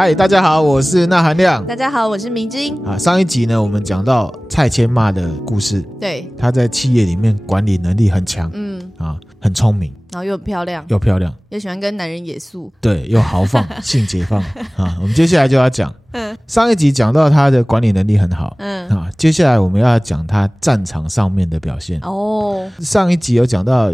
嗨，大家好，我是那含亮。大家好，我是明晶。啊，上一集呢，我们讲到蔡千骂的故事。对，他在企业里面管理能力很强，嗯，啊，很聪明，然后又很漂亮，又漂亮，又喜欢跟男人野宿，对，又豪放，性解放。啊。我们接下来就要讲，嗯，上一集讲到她的管理能力很好，嗯，啊，接下来我们要讲她战场上面的表现。哦，上一集有讲到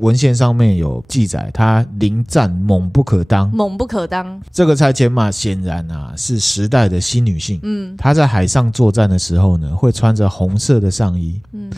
文献上面有记载，她临战猛不可当，猛不可当。这个蔡千妈显然啊是时代的新女性，嗯，她在海上作战的时候呢，会穿着红色的上衣，嗯，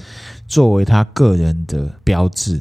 作为她个人的标志。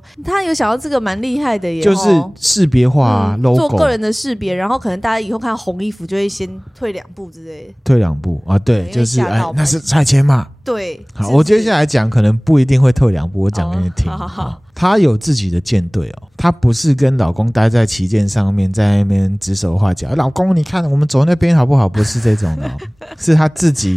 哦，她有想到这个蛮厉害的耶，就是识别化啊，logo，做个人的识别，然后可能大家以后看到红衣服就会先退两步之类的，退两步啊，对，就是哎，那是拆迁嘛。对，好，我接下来讲可能不一定会退两步，我讲给你听。好好好，她有自己的舰队哦，她不是跟老公待在旗舰上面，在那边指手画脚。老公，你看我们走那边好不好？不是这种的，是她自己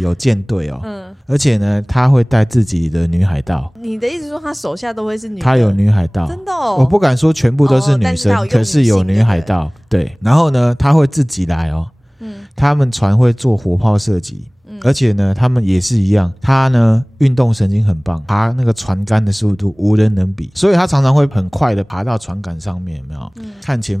有舰队哦。嗯，而且呢，他会带自己的女海盗。你的意思说他手下都会是女？他有女海盗，真的哦。我不敢说全部都是女生，可是有女海盗。对，然后呢，他会自己来哦。嗯，他们船会做火炮射击。而且呢，他们也是一样，他呢运动神经很棒，爬那个船杆的速度无人能比，所以他常常会很快的爬到船杆上面，有没有？嗯，看前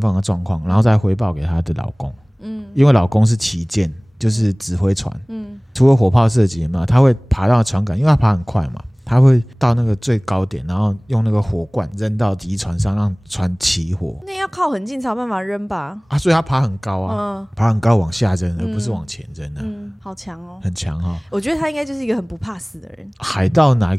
方的状况，然后再回报给他的老公。嗯，因为老公是旗舰，就是指挥船。嗯，除了火炮射击，有没有？他会爬到船杆，因为他爬很快嘛。他会到那个最高点，然后用那个火罐扔到敌船上，让船起火。那要靠很近才有办法扔吧？啊，所以他爬很高啊，嗯、爬很高往下扔，而不是往前扔的、啊。嗯，好强哦，很强哈、哦。我觉得他应该就是一个很不怕死的人。海盗哪一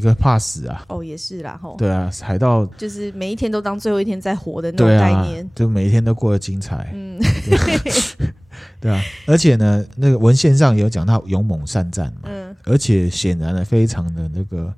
个怕死啊？哦，也是啦，吼。对啊，海盗就是每一天都当最后一天在活的那种概念，啊、就每一天都过得精彩。嗯。对啊，而且呢，那个文献上有讲到勇猛善战嘛，嗯，而且显然呢，非常的那个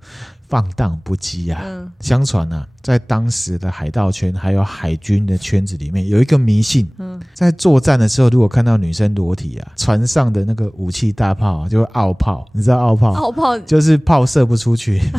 放荡不羁啊。嗯，相传呢、啊，在当时的海盗圈还有海军的圈子里面，有一个迷信，嗯，在作战的时候，如果看到女生裸体啊，船上的那个武器大炮啊，就会奥炮，你知道奥炮？奥炮就是炮射不出去。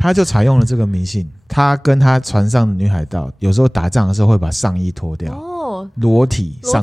他就采用了这个迷信，他跟他船上的女海盗有时候打仗的时候会把上衣脱掉，哦，裸体上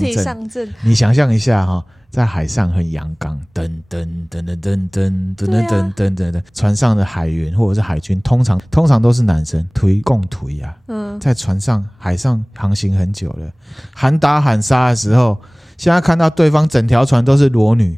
阵，你想象一下哈，在海上很阳刚，噔噔噔噔噔噔噔噔噔噔噔，船上的海员或者是海军，通常通常都是男生，推共推呀。嗯，在船上海上航行很久了，喊打喊杀的时候，现在看到对方整条船都是裸女，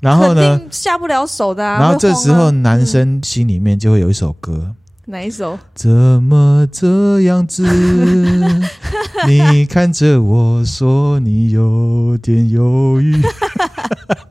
然后呢下不了手的。然后这时候男生心里面就会有一首歌。哪一首？怎么这样子？你看着我说你有点犹豫，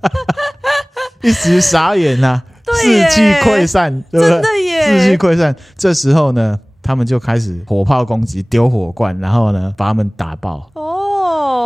一时傻眼呐、啊，士气溃散，对不对？真的耶，士气溃散。这时候呢，他们就开始火炮攻击，丢火罐，然后呢，把他们打爆。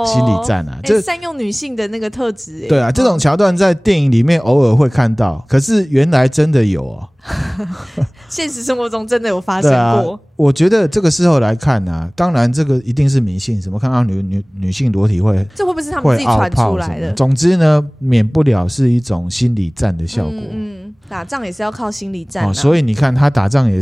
心理战啊，就善用女性的那个特质。对啊，这种桥段在电影里面偶尔会看到，可是原来真的有哦。现实生活中真的有发生过。啊、我觉得这个时候来看呢、啊，当然这个一定是迷信，什么看到女女女性裸体会，这会不会是他们自己传出来的？总之呢，免不了是一种心理战的效果。嗯，嗯，打仗也是要靠心理战、啊哦。所以你看他打仗也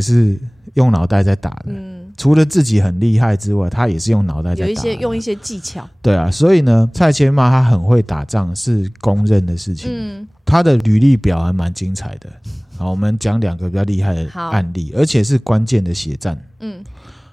是用脑袋在打的。嗯。除了自己很厉害之外，他也是用脑袋在打。有一些用一些技巧。对啊，所以呢，蔡千妈他很会打仗，是公认的事情。嗯，他的履历表还蛮精彩的。好，我们讲两个比较厉害的案例，而且是关键的血战。嗯，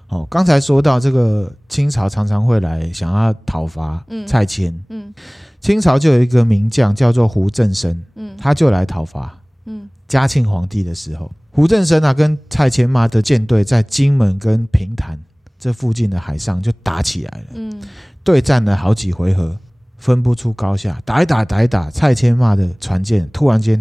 哦，刚才说到这个清朝常常会来想要讨伐蔡千。嗯，清朝就有一个名将叫做胡振声。嗯，他就来讨伐。嗯，嘉庆皇帝的时候。胡振声啊，跟蔡千妈的舰队在金门跟平潭这附近的海上就打起来了。嗯，对战了好几回合，分不出高下，打一打打一打，蔡千骂的船舰突然间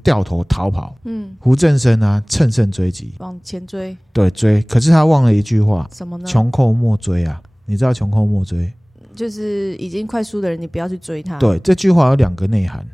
掉头逃跑。嗯，胡振声啊，乘胜追击，往前追。对，追。可是他忘了一句话，什么呢？穷寇莫追啊！你知道穷寇莫追，就是已经快输的人，你不要去追他。对，这句话有两个内涵。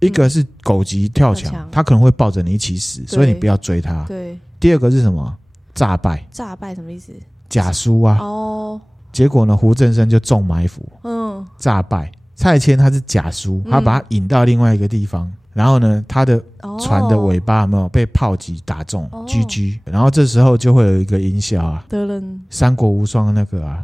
一个是狗急跳墙，嗯、他可能会抱着你一起死，所以你不要追他。对。第二个是什么？诈败。诈败什么意思？假输啊。哦。结果呢？胡振生就中埋伏。嗯。诈败。蔡牵他是假输，他把他引到另外一个地方，嗯、然后呢，他的船的尾巴有没有被炮击打中？GG，然后这时候就会有一个音效啊，得了，三国无双那个啊，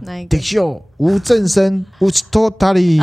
哪一个？敌将无正身，无托塔利，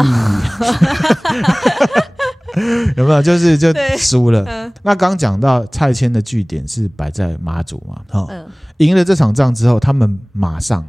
有没有？就是就输了。那刚讲到蔡牵的据点是摆在马祖嘛？哈，赢了这场仗之后，他们马上。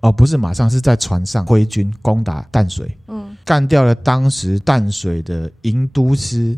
哦，不是，马上是在船上挥军攻打淡水，嗯，干掉了当时淡水的营都司，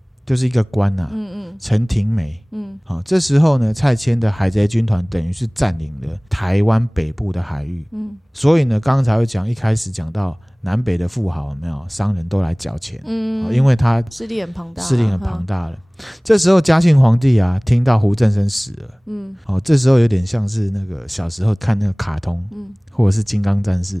就是一个官呐，嗯嗯，陈廷美，嗯，好，这时候呢，蔡牵的海贼军团等于是占领了台湾北部的海域，嗯，所以呢，刚刚才会讲，一开始讲到。南北的富豪有没有商人都来缴钱？嗯，因为他势力很庞大，势力很庞大了。这时候嘉庆皇帝啊，听到胡正生死了，嗯，哦，这时候有点像是那个小时候看那个卡通，嗯，或者是金刚战士，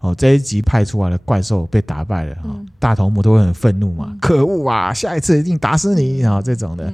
哦，这一集派出来的怪兽被打败了，哦，大头目都会很愤怒嘛，可恶啊，下一次一定打死你啊，这种的。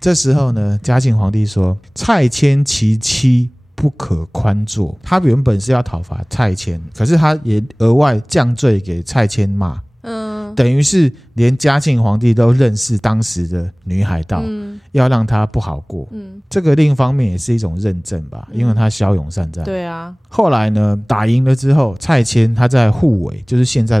这时候呢，嘉庆皇帝说：“蔡牵其妻。”不可宽坐。他原本是要讨伐蔡牵，可是他也额外降罪给蔡牵骂，嗯，等于是连嘉庆皇帝都认识当时的女海盗，嗯，要让他不好过，嗯，这个另一方面也是一种认证吧，因为他骁勇善战，对啊。后来呢，打赢了之后，蔡牵他在护卫，就是现在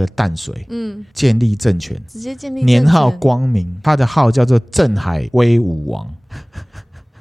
的淡水，嗯，建立政权，直接建立，年号光明，他的号叫做镇海威武王。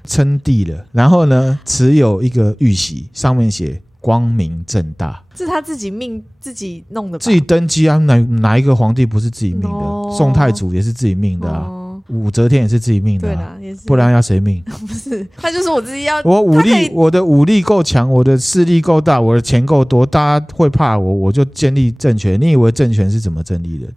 称帝了，然后呢，持有一个玉玺，上面写“光明正大”，是他自己命自己弄的吧？自己登基啊？哪哪一个皇帝不是自己命的.宋太祖也是自己命的啊。Oh. 武则天也是自己命的，啊，不然要谁命？不是，他就是我自己要。我武力，我的武力够强，我的势力够大，我的钱够多，大家会怕我，我就建立政权。你以为政权是怎么建立的？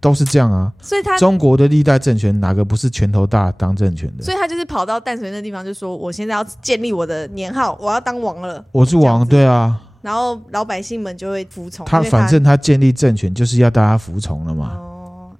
都是这样啊。所以他中国的历代政权哪个不是拳头大当政权的？所以他就是跑到淡水那地方，就说我现在要建立我的年号，我要当王了。我是王，对啊。然后老百姓们就会服从。他反正他建立政权就是要大家服从了嘛。哦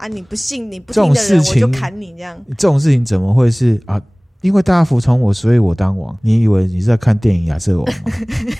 啊！你不信，你不信的人，我就砍你这样。这种事情怎么会是啊？因为大家服从我，所以我当王。你以为你是在看电影《亚瑟王》吗？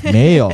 没有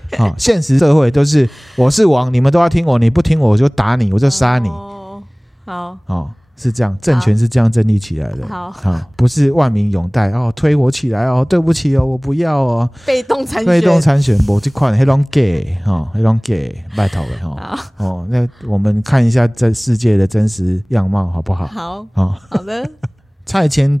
啊！现实社会都是我是王，你们都要听我，你不听我，我就打你，我就杀你。哦，好，好。是这样，政权是这样建立起来的。好，好，不是万民拥戴哦，推我起来哦，对不起哦，我不要哦。被动参选，被动参选，我这款黑龙给哈，黑龙 gay 拜托了哈。哦，那我们看一下这世界的真实样貌，好不好？好，好，好的。蔡牵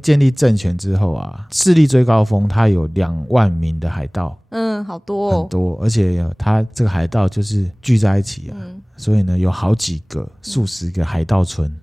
建立政权之后啊，势力最高峰，他有两万名的海盗。嗯，好多，哦，很多，而且他这个海盗就是聚在一起啊，嗯，所以呢，有好几个、数十个海盗村。嗯，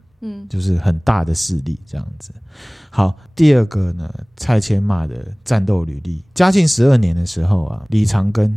就是很大的势力这样子。好，第二个呢，蔡牵骂的战斗履历。嘉庆十二年的时候啊，李长庚，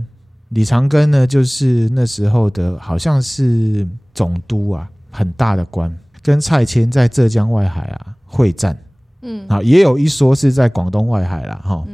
李长庚呢，就是那时候的好像是总督啊，很大的官，跟蔡牵在浙江外海啊会战。嗯，啊，也有一说是在广东外海啦，哈，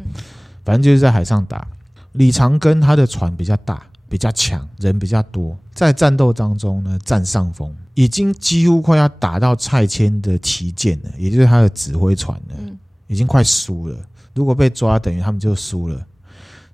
反正就是在海上打。李长庚他的船比较大。比较强，人比较多，在战斗当中呢，占上风，已经几乎快要打到蔡牵的旗舰了，也就是他的指挥船了，嗯、已经快输了。如果被抓，等于他们就输了。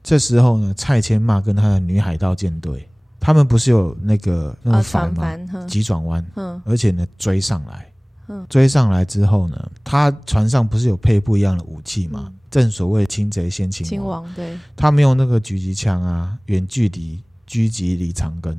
这时候呢，蔡牵骂跟他的女海盗舰队，他们不是有那个那个帆吗？急转弯，嗯，而且呢追上来，嗯，追上来之后呢，他船上不是有配不一样的武器吗？嗯、正所谓擒贼先擒王，擒王，对，他没有那个狙击枪啊，远距离。狙击李长庚，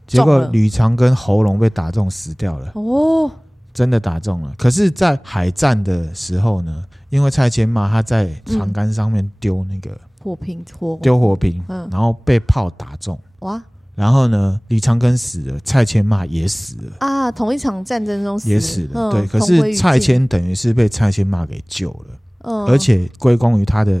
结果李长庚喉咙被打中死掉了。哦，真的打中了。可是，在海战的时候呢，因为蔡牵骂他在船杆上面丢那个火瓶，火丢火瓶，然后被炮打中。哇！然后呢，李长庚死了，蔡牵骂也死了。啊，同一场战争中死也死了。对，可是蔡牵等于是被蔡牵骂给救了，而且归功于他的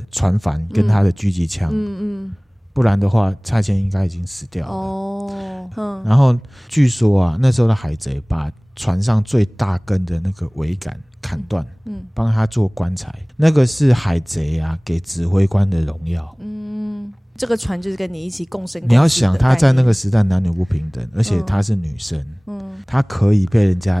船帆跟他的狙击枪。嗯嗯。不然的话，蔡牵应该已经死掉了。哦，嗯。然后据说啊，那时候的海贼把船上最大根的那个桅杆砍断，嗯，帮他做棺材。那个是海贼啊给指挥官的荣耀。嗯，这个船就是跟你一起共生。你要想，他在那个时代男女不平等，而且她是女生，嗯，她可以被人家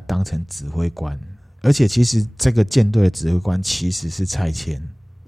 当成指挥官，而且其实这个舰队的指挥官其实是蔡牵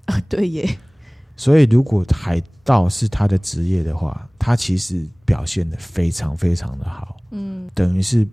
啊，对耶。所以，如果海盗是他的职业的话，他其实表现的非常非常的好。嗯，等于是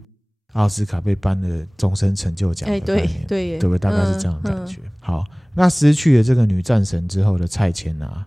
奥斯卡被颁了终身成就奖的概念，对对，对不对？大概是这样的感觉。好，那失去了这个女战神之后的蔡牵啊，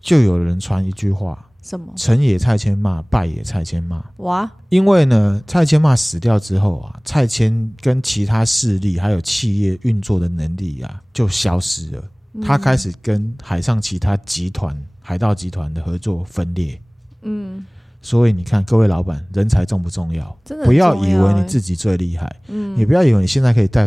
就有人传一句话。什么？成也蔡牵骂，败也蔡牵骂。哇！因为呢，蔡牵骂死掉之后啊，蔡牵跟其他势力还有企业运作的能力啊，就消失了。他开始跟海上其他集团、海盗集团的合作分裂。嗯。所以你看，各位老板，人才重不重要？真的。不要以为你自己最厉害。嗯。也不要以为你现在可以在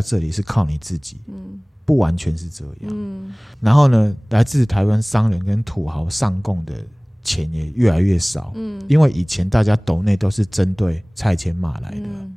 这里是靠你自己。嗯。不完全是这样。嗯。然后呢，来自台湾商人跟土豪上供的。钱也越来越少，嗯，因为以前大家斗内都是针对蔡牵骂来的，嗯，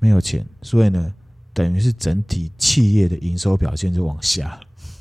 没有钱，所以呢，等于是整体企业的营收表现就往下，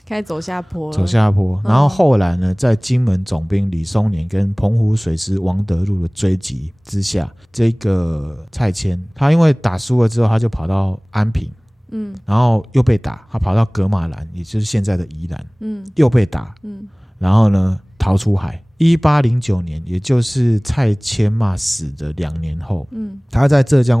开始走下坡，走下坡。然后后来呢，在金门总兵李松年跟澎湖水师王德禄的追击之下，这个蔡牵他因为打输了之后，他就跑到安平，嗯，然后又被打，他跑到格马兰，也就是现在的宜兰，嗯，又被打，嗯，然后呢，逃出海。一八零九年，也就是蔡牵骂死的两年后，嗯，他在浙江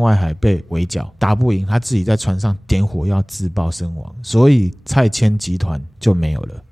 外海被围剿，打不赢，他自己在船上点火要自爆身亡，所以蔡牵集团就没有了，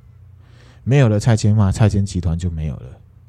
没有了蔡牵骂，蔡牵集团就没有了。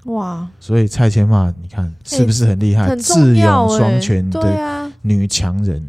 哇！所以蔡牵骂，你看是不是很厉害？欸、智勇双全的女强人。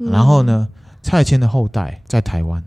啊、然后呢，蔡牵的后代在台湾，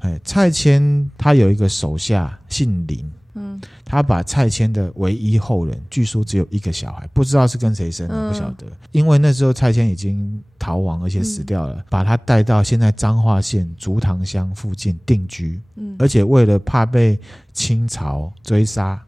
哎，蔡牵他有一个手下姓林。嗯，他把蔡牵的唯一后人，据说只有一个小孩，不知道是跟谁生的，不晓得。因为那时候蔡牵已经逃亡，而且死掉了，把他带到现在彰化县竹塘乡附近定居。嗯，而且为了怕被清朝追杀，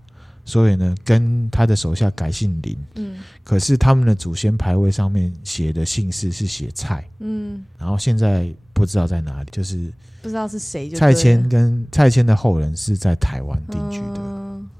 所以呢，跟他的手下改姓林。嗯，可是他们的祖先牌位上面写的姓氏是写蔡。嗯，然后现在不知道在哪里，就是。不知道是谁。蔡牵跟蔡牵的后人是在台湾定居的。嗯、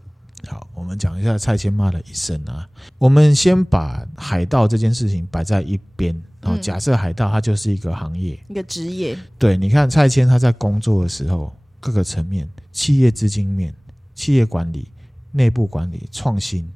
好，我们讲一下蔡牵骂的一生啊。我们先把海盗这件事情摆在一边，然后假设海盗它就是一个行业，一个职业。对，你看蔡牵他在工作的时候，各个层面，企业资金面、企业管理、内部管理、创新、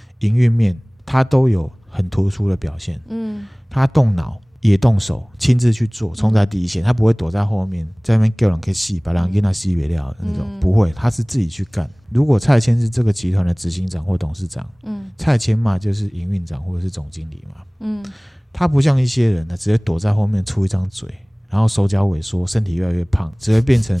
营运面，他都有很突出的表现。嗯，他动脑。也动手，亲自去做，冲在第一线。他不会躲在后面，在那边叫人可以洗，把人给他洗别掉的那种，嗯、不会，他是自己去干。如果蔡谦是这个集团的执行长或董事长，嗯，蔡谦嘛就是营运长或者是总经理嘛，嗯，他不像一些人呢，直接躲在后面出一张嘴，然后手脚萎缩，身体越来越胖，只会变成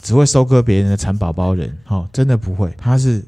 只会收割别人的蚕宝宝人。哦，真的不会，他是。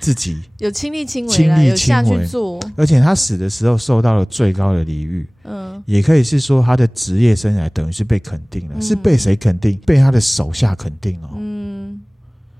自己有亲力亲为，亲力亲为。做，而且他死的时候受到了最高的礼遇，嗯，也可以是说他的职业生涯等于是被肯定了，嗯、是被谁肯定？被他的手下肯定哦，嗯，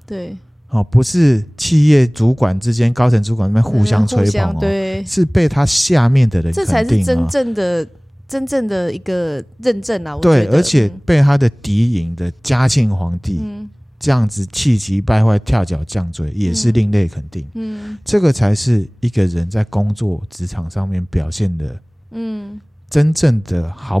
对，哦，不是企业主管之间、高层主管那边互相吹捧哦，对，是被他下面的人这才是真正的、真正的一个认证啊！对，而且被他的敌营的嘉庆皇帝，嗯。这样子气急败坏、跳脚犟嘴，也是另类肯定。嗯，这个才是一个人在工作职场上面表现的，嗯，真正的好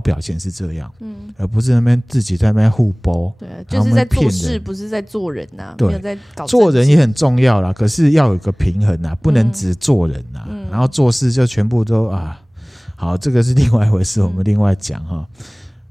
表现是这样，嗯，而不是那边自己在那边互包，对，就是在做事，不是在做人呐。对，在搞做人也很重要啦，可是要有一个平衡呐，不能只做人呐，然后做事就全部都啊，好，这个是另外一回事，我们另外讲哈。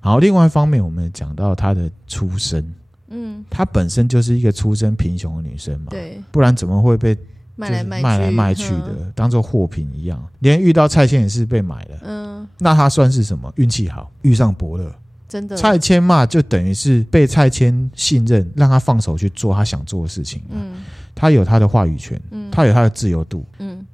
好，另外一方面，我们讲到他的出身。嗯，她本身就是一个出身贫穷的女生嘛，对，不然怎么会被卖来卖卖来卖去的，嗯、当做货品一样？连遇到蔡牵也是被买的，嗯，那她算是什么？运气好，遇上伯乐，真的。蔡牵嘛就等于是被蔡牵信任，让他放手去做他想做的事情，嗯，他有他的话语权，嗯，他有他的自由度，嗯，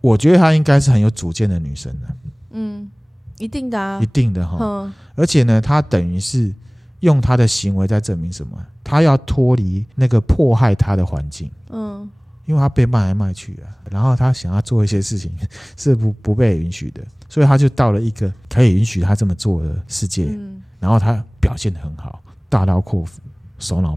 我觉得她应该是很有主见的女生的，嗯，一定的啊，一定的哈，嗯、而且呢，她等于是。用他的行为在证明什么？他要脱离那个迫害他的环境。嗯，因为他被卖来卖去啊，然后他想要做一些事情 是不不被允许的，所以他就到了一个可以允许他这么做的世界。嗯，然后他表现得很好，大刀阔斧，手脑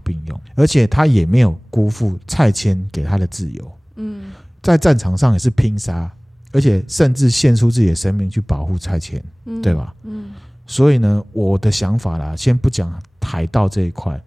并用，而且他也没有辜负蔡牵给他的自由。嗯，在战场上也是拼杀，而且甚至献出自己的生命去保护蔡牵，嗯，对吧？嗯。所以呢，我的想法啦，先不讲海盗这一块，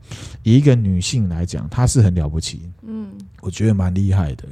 以一个女性来讲，她是很了不起，嗯，我觉得蛮厉害的，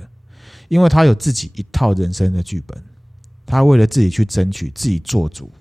因为她有自己一套人生的剧本，她为了自己去争取，自己做主，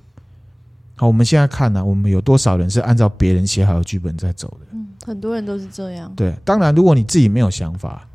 好，我们现在看呢、啊，我们有多少人是按照别人写好的剧本在走的？嗯，很多人都是这样。对，当然，如果你自己没有想法，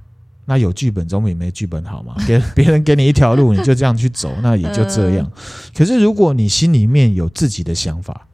那有剧本总比没剧本好嘛。给 别人给你一条路，你就这样去走，那也就这样。可是，如果你心里面有自己的想法，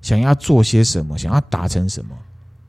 想要做些什么，想要达成什么，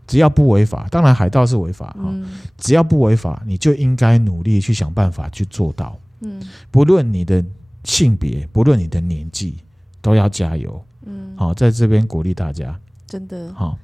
只要不违法，当然海盗是违法哈。只要不违法，你就应该努力去想办法去做到。嗯，不论你的性别，不论你的年纪，都要加油。嗯，好，在这边鼓励大家，真的好。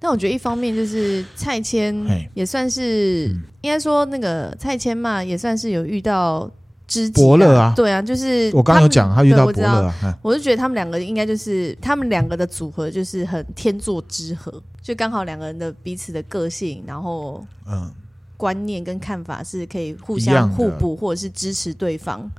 但我觉得一方面就是蔡牵也算是，应该说那个蔡牵嘛，也算是有遇到知己伯乐啊，对啊，就是我刚刚有讲他遇到伯乐啊，我就觉得他们两个应该就是他们两个的组合就是很天作之合，就刚好两个人的彼此的个性，然后嗯，观念跟看法是可以互相互补或者是支持对方。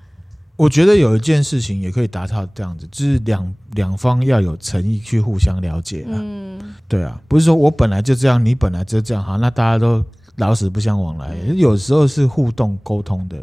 我觉得有一件事情也可以达到这样子，就是两两方要有诚意去互相了解啊。嗯，对啊，不是说我本来就这样，你本来就这样，好，那大家都老死不相往来。嗯，有时候是互动沟通的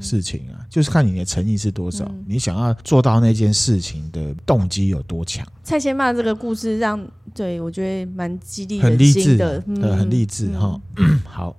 事情啊，就是看你的诚意是多少，嗯，你想要做到那件事情的动机有多强。蔡先骂这个故事让对我觉得蛮激励很励志的，嗯，很励志哈。好，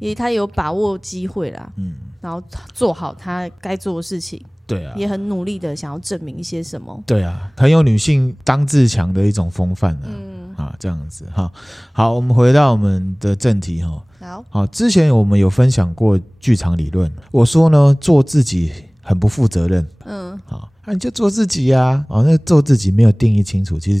因为他有把握机会啦，嗯。然后做好他该做的事情，对啊，也很努力的想要证明一些什么，对啊，很有女性当自强的一种风范啊，嗯。啊，这样子哈，好，我们回到我们的正题哈，好，好，之前我们有分享过剧场理论，我说呢，做自己很不负责任，嗯，好。那、啊、你就做自己呀、啊！哦，那做自己没有定义清楚，其实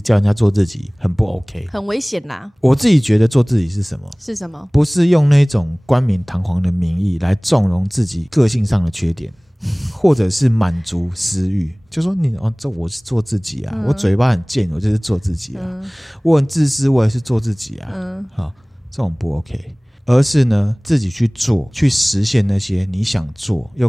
叫人家做自己很不 OK，很危险呐。我自己觉得做自己是什么？是什么？不是用那种冠冕堂皇的名义来纵容自己个性上的缺点，或者是满足私欲。就说你哦，这我是做自己啊，嗯、我嘴巴很贱，我就是做自己啊。嗯、我很自私，我也是做自己啊。嗯，好、哦，这种不 OK。而是呢，自己去做，去实现那些你想做又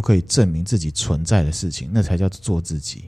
可以证明自己存在的事情，那才叫做自己。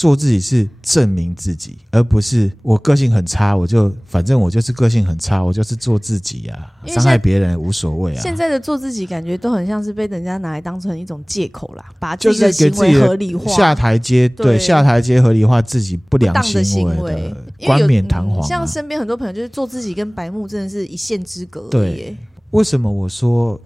嗯，做自己是证明自己，而不是我个性很差，我就反正我就是个性很差，我就是做自己啊，伤害别人无所谓啊。现在的做自己感觉都很像是被人家拿来当成一种借口啦，把自己的行为合理化，下台阶，对，下台阶合理化自己不良行为，冠冕堂皇。像身边很多朋友就是做自己跟白目真的是一线之隔。对，为什么我说？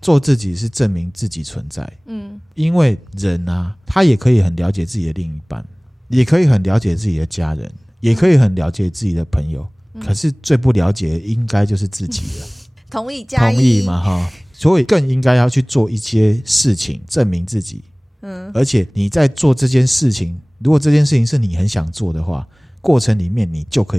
做自己是证明自己存在，嗯，因为人啊，他也可以很了解自己的另一半，也可以很了解自己的家人，也可以很了解自己的朋友，嗯、可是最不了解应该就是自己了。同意加，同意嘛哈，所以更应该要去做一些事情证明自己，嗯，而且你在做这件事情，如果这件事情是你很想做的话，过程里面你就可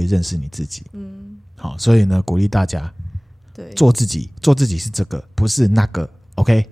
以认识你自己，嗯，好，所以呢，鼓励大家。对做自己，做自己是这个，不是那个。OK。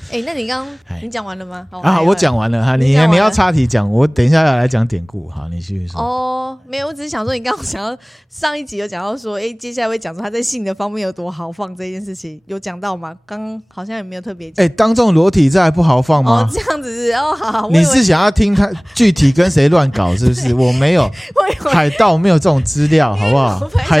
哎、欸，那你刚刚你讲完了吗？好啊，我讲完了哈。你你，你要插题讲，我等一下要来讲典故。好，你继续说。哦，没有，我只是想说，你刚刚想要上一集有讲到说，哎、欸，接下来会讲说他在性的方面有多豪放这件事情，有讲到吗？刚刚好像也没有特别。哎、欸，当众裸体这还不豪放吗？哦，这样子是哦，好，好。你是想要听他 具体跟谁乱搞，是不是？我没有，海盗没有这种资料，好不好？海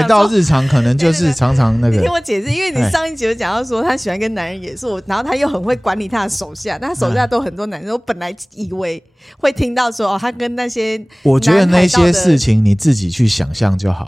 盗日常可能就是常常那个。你听我解释，因为你上一集有讲到说他喜欢跟男人也是我，然后他又很会管理他的手下。他手下都很多男人，我本来以为会听到说哦，他跟那些……我觉得那些事情你自己去想象就好。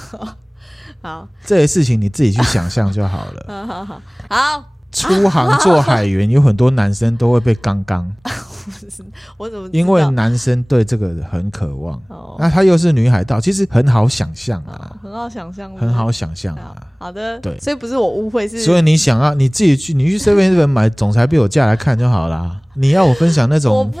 好，这些事情你自己去想象就好了。好 好好，好。出航做海员，有很多男生都会被刚刚。我怎么？因为男生对这个很渴望。那她又是女海盗，其实很好想象啊，很好想象，很好想象啊。好的，对，所以不是我误会，是。所以你想要你自己去，你去 seven eleven 买总裁被我架来看就好啦。你要我分享那种？我不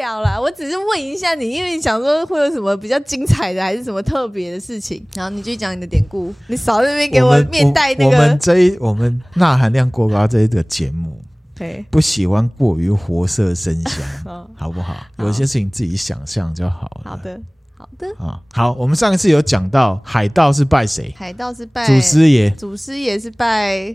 要啦，我只是问一下你，因为你想说会有什么比较精彩的，还是什么特别的事情？然后你去讲你的典故，你少在那边给我面带那个。我们这一我们钠含量过高这一个节目，对，不喜欢过于活色生香，好不好？有些事情自己想象就好了。好的。好的啊，好，我们上一次有讲到海盗是拜谁？海盗是拜祖师爷，祖师爷是拜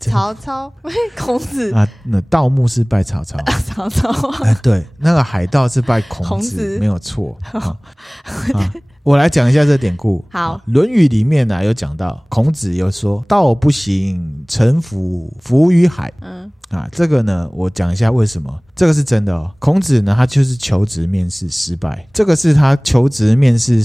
曹操，孔子啊。那盗墓是拜曹操，曹操。哎，对，那个海盗是拜孔子，没有错。我来讲一下这典故。好，《论语》里面呢、啊、有讲到，孔子有说：“道不行，臣服浮于海。”嗯啊，这个呢，我讲一下为什么这个是真的哦。孔子呢，他就是求职面试失败，这个是他求职面试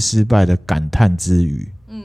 失败的感叹之语。嗯，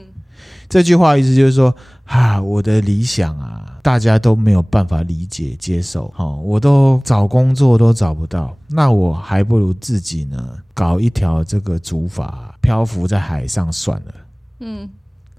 这句话意思就是说，啊，我的理想啊，大家都没有办法理解接受。哦，我都找工作都找不到，那我还不如自己呢，搞一条这个竹筏，漂浮在海上算了。嗯，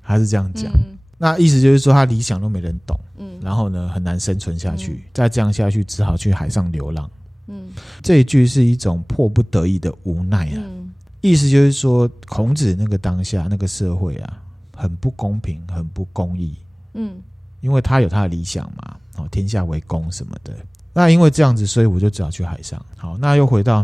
还是这样讲。嗯。那意思就是说，他理想都没人懂，嗯，然后呢，很难生存下去，嗯、再这样下去，只好去海上流浪，嗯，这一句是一种迫不得已的无奈啊，嗯、意思就是说，孔子那个当下那个社会啊，很不公平，很不公义，嗯，因为他有他的理想嘛，哦，天下为公什么的，那因为这样子，所以我就只好去海上。好，那又回到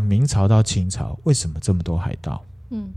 明朝到清朝，为什么这么多海盗？嗯。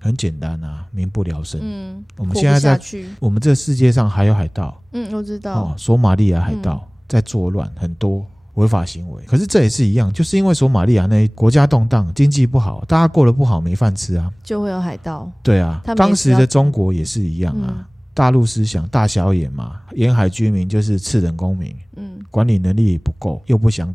很简单啊，民不聊生。嗯，我们现在在我们这世界上还有海盗。嗯，我知道。哦，索马利亚海盗在作乱，很多违法行为。可是这也是一样，就是因为索马利亚那国家动荡，经济不好，大家过得不好，没饭吃啊，就会有海盗。对啊，当时的中国也是一样啊，大陆思想大小眼嘛，沿海居民就是次等公民。嗯，管理能力也不够，又不想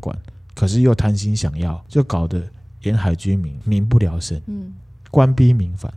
管，可是又贪心想要，就搞得沿海居民民不聊生。嗯。官逼民反，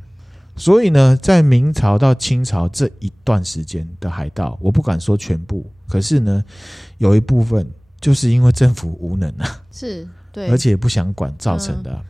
所以呢，在明朝到清朝这一段时间的海盗，我不敢说全部，可是呢，有一部分就是因为政府无能啊，是对，而且不想管造成的。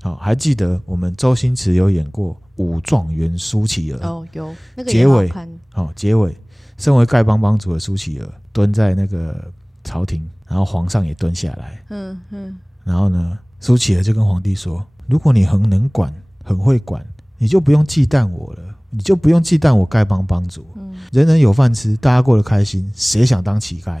哦，还记得我们周星驰有演过《武状元苏乞儿》哦，有那个结尾，好、哦，结尾，身为丐帮帮主的苏乞儿蹲在那个朝廷，然后皇上也蹲下来，嗯嗯，然后呢，苏乞儿就跟皇帝说：“如果你很能管。”很会管，你就不用忌惮我了，你就不用忌惮我丐帮帮主。嗯，人人有饭吃，大家过得开心，谁想当乞丐？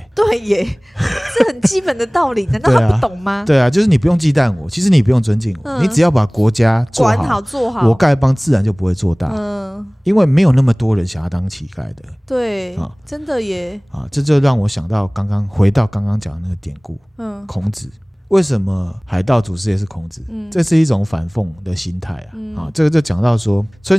对耶，这很基本的道理，难道他不懂吗？对啊，就是你不用忌惮我，其实你不用尊敬我，嗯、你只要把国家做好，管好做好，我丐帮自然就不会做大。嗯，因为没有那么多人想要当乞丐的。对啊，真的耶。啊，这就让我想到刚刚回到刚刚讲的那个典故。嗯，孔子。为什么海盗祖师爷是孔子？嗯，这是一种反讽的心态啊！嗯、啊，这个就讲到说，春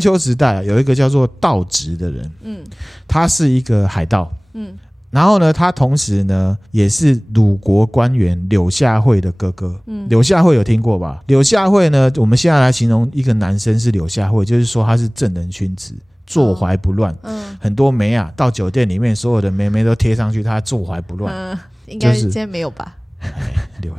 秋时代、啊、有一个叫做道直的人，嗯，他是一个海盗，嗯，然后呢，他同时呢也是鲁国官员柳下惠的哥哥，嗯，柳下惠有听过吧？柳下惠呢，我们现在来形容一个男生是柳下惠，就是说他是正人君子，坐怀不乱，嗯，很多妹啊到酒店里面，所有的妹妹都贴上去，他坐怀不乱，嗯，应该是今天没有吧？哎，柳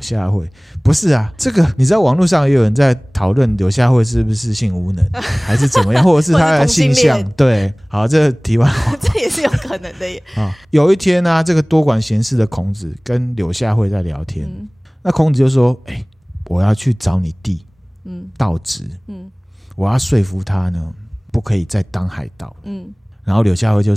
下惠不是啊，这个你知道网络上也有人在讨论柳下惠是不是性无能，还是怎么样，或者是他的性向？对，好，这个题外话，这也是有可能的耶。啊，有一天呢、啊，这个多管闲事的孔子跟柳下惠在聊天，嗯、那孔子就说：“哎，我要去找你弟，嗯，道直，嗯，我要说服他呢，不可以再当海盗，嗯。然后柳下惠就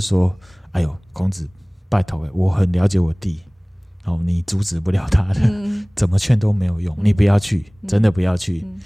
说：‘哎呦，孔子，拜托，我很了解我弟。’哦，你阻止不了他的，嗯、怎么劝都没有用。嗯、你不要去，嗯、真的不要去。嗯、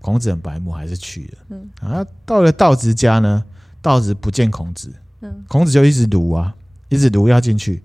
孔子很白目，还是去了。嗯、啊，到了道子家呢，道子不见孔子，嗯、孔子就一直读啊，一直读要进去。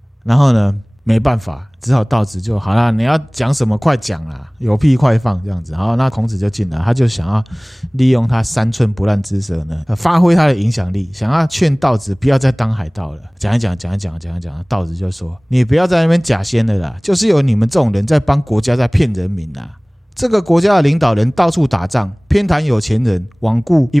然后呢？没办法，只好道子就好了。你要讲什么，快讲啦！有屁快放这样子。然后那孔子就进来，他就想要利用他三寸不烂之舌呢，发挥他的影响力，想要劝道子不要再当海盗了。讲一讲，讲一讲，讲一讲，道子就说：“你不要在那边假仙了啦，就是有你们这种人在帮国家在骗人民呐。这个国家的领导人到处打仗，偏袒有钱人，罔顾一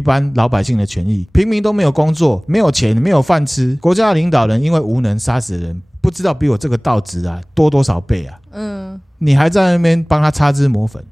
般老百姓的权益，平民都没有工作，没有钱，没有饭吃。国家的领导人因为无能杀死人。”不知道比我这个道直啊多多少倍啊！嗯，你还在那边帮他擦脂抹粉，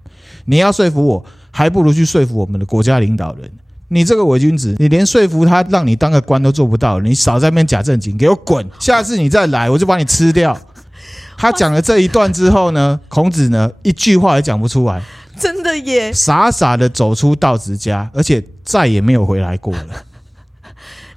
你要说服我，还不如去说服我们的国家领导人。你这个伪君子，你连说服他让你当个官都做不到，你少在那边假正经，给我滚！下次你再来，我就把你吃掉。他讲了这一段之后呢，孔子呢一句话也讲不出来，真的耶，傻傻的走出道子家，而且再也没有回来过了。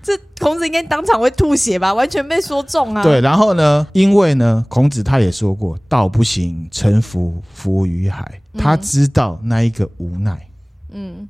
这孔子应该当场会吐血吧？完全被说中啊！对，然后呢？因为呢，孔子他也说过：“道不行，臣服浮于海。”他知道那一个无奈，嗯，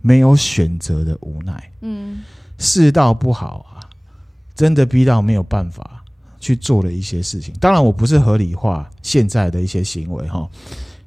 没有选择的无奈，嗯，世道不好啊，真的逼到没有办法去做了一些事情。当然，我不是合理化现在的一些行为哈。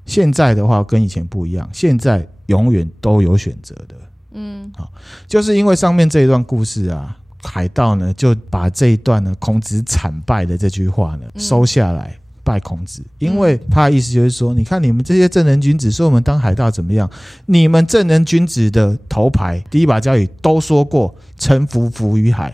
现在的话跟以前不一样，现在永远都有选择的。嗯，好，就是因为上面这一段故事啊，海盗呢就把这一段呢孔子惨败的这句话呢收下来。拜孔子，因为他的意思就是说，你看你们这些正人君子说我们当海盗怎么样？你们正人君子的头牌第一把交椅都说过臣服浮于海，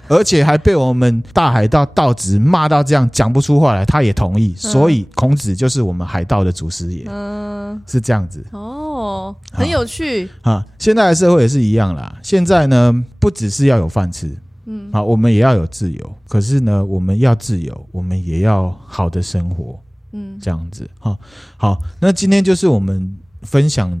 而且还被我们大海盗道子骂到这样讲不出话来，他也同意，所以孔子就是我们海盗的祖师爷，嗯，是这样子哦，很有趣啊。现在的社会也是一样啦，现在呢不只是要有饭吃。嗯，好，我们也要有自由，可是呢，我们要自由，我们也要好的生活，嗯，这样子，好，好，那今天就是我们分享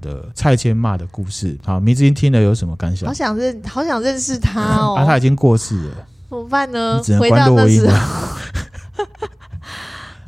的蔡千骂的故事，好，迷之音听了有什么感想？好想认，好想认识他 哦，啊，他已经过世了，怎么办呢？你只能关录音了，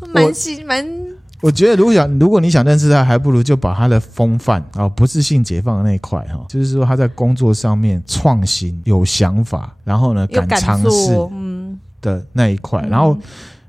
蛮心蛮。我觉得，如果想如果你想认识他，还不如就把他的风范啊，不是性解放的那一块哈，就是说他在工作上面创新、有想法，然后呢敢尝试嗯的那一块，然后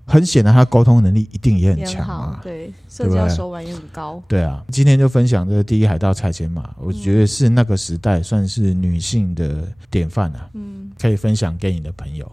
很显然他沟通能力一定也很强啊，对，社交手腕也很高。对啊，今天就分享这个第一海盗蔡牵骂，我觉得是那个时代算是女性的典范啊，嗯，可以分享给你的朋友。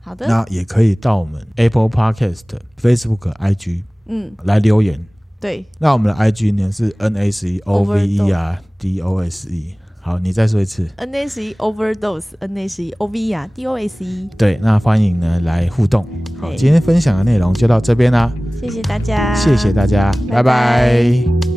好的，那也可以到我们 Apple Podcast、Facebook、IG。嗯，来留言。对，那我们的 IG 呢是 N A C O V E R D O S E。好，你再说一次。N A C Overdose，N A C O V E R D O S E。对，那欢迎呢来互动。好，今天分享的内容就到这边啦。谢谢大家，谢谢大家，拜拜。拜拜。